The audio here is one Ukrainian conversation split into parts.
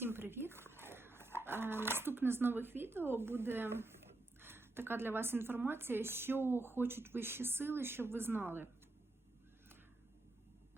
Всім привіт! Е, Наступне з нових відео буде така для вас інформація, що хочуть вищі сили, щоб ви знали.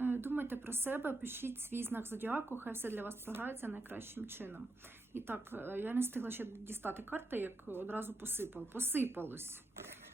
Е, Думайте про себе, пишіть свій знак зодіаку, хай все для вас програється найкращим чином. І так, е, я не встигла ще дістати карти, як одразу посипало. Посипалось.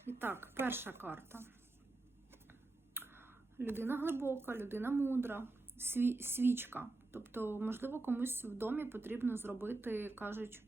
І так, перша карта. Людина глибока, людина мудра, сві- свічка. Тобто, можливо, комусь в домі потрібно зробити, кажуть,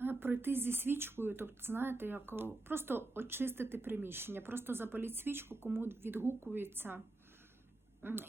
е, пройти зі свічкою, тобто, знаєте, як просто очистити приміщення, просто запаліть свічку, кому відгукується,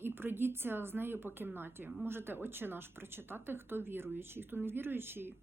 і пройдіться з нею по кімнаті. Можете Отче наш прочитати, хто віруючий, хто не віруючий,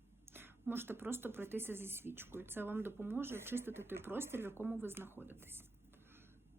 можете просто пройтися зі свічкою. Це вам допоможе очистити той простір, в якому ви знаходитесь.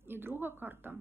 І друга карта.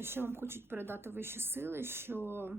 Що вам хочуть передати вищі сили, що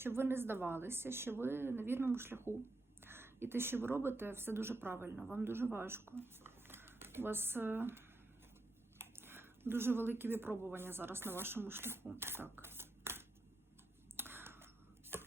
щоб ви не здавалися, що ви на вірному шляху. І те, що ви робите, все дуже правильно, вам дуже важко. У вас е, дуже великі випробування зараз на вашому шляху. Так.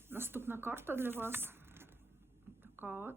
Наступна карта для вас. Така от.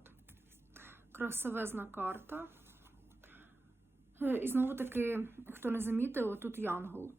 Красивезна карта. Е, І знову таки, хто не замітив, тут янгол.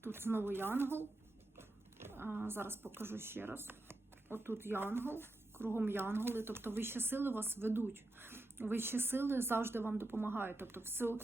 Тут знову янгол. Зараз покажу ще раз. Отут янгол, кругом янголи. Тобто вищі сили вас ведуть. Вищі сили завжди вам допомагають. Тобто, всю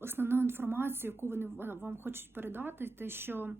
основну інформацію, яку вони вам хочуть передати, те, що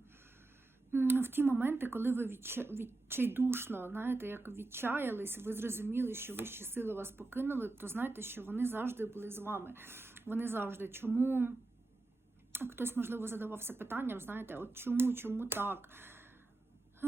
в ті моменти, коли ви відчайдушно, знаєте, як відчаялись, ви зрозуміли, що вищі сили вас покинули, то знайте, що вони завжди були з вами. Вони завжди. Чому? Хтось, можливо, задавався питанням, знаєте, от чому, чому так? Е,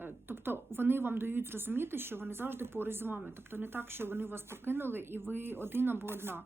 е, Тобто вони вам дають зрозуміти, що вони завжди поруч з вами. Тобто не так, що вони вас покинули і ви один або одна.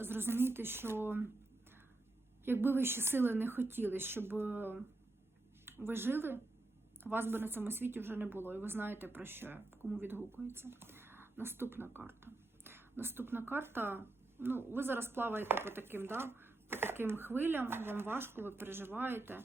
Зрозумійте, що якби ви ще сили не хотіли, щоб е, ви жили, вас би на цьому світі вже не було. І ви знаєте про що я, кому відгукується. Наступна карта. Наступна карта. Ну, ви зараз плаваєте по таким, да, по таким хвилям, вам важко, ви переживаєте.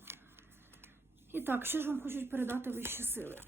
І так, що ж вам хочуть передати вищі сили?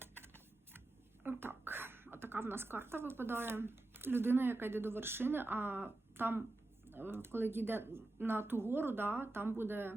Так, отака в нас карта випадає. Людина, яка йде до вершини, а там, е, коли дійде на ту гору, да, там буде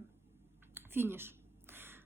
фініш.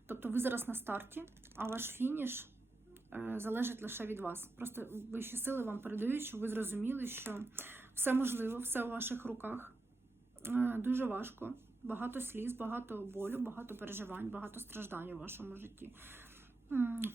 Тобто ви зараз на старті, а ваш фініш залежить лише від вас. Просто вищі сили вам передають, щоб ви зрозуміли, що все можливо, все у ваших руках. Е, Дуже важко. Багато сліз, багато болю, багато переживань, багато страждань у вашому житті.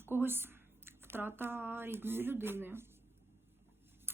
В когось втрата рідної людини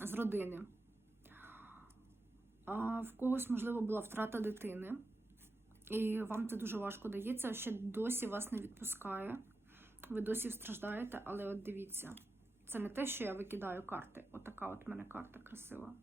з родини. А в когось, можливо, була втрата дитини. І вам це дуже важко дається, ще досі вас не відпускає. Ви досі страждаєте, але от дивіться, це не те, що я викидаю карти. Отака от в мене карта красива.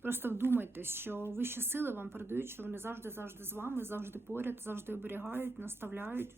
Просто вдумайтесь, що вищі сили вам передають, що вони завжди-завжди з вами, завжди поряд, завжди оберігають, наставляють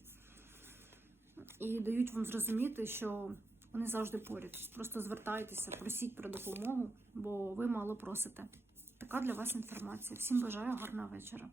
і дають вам зрозуміти, що вони завжди поряд. Просто звертайтеся, просіть про допомогу, бо ви мало просите. Така для вас інформація. Всім бажаю гарного вечора.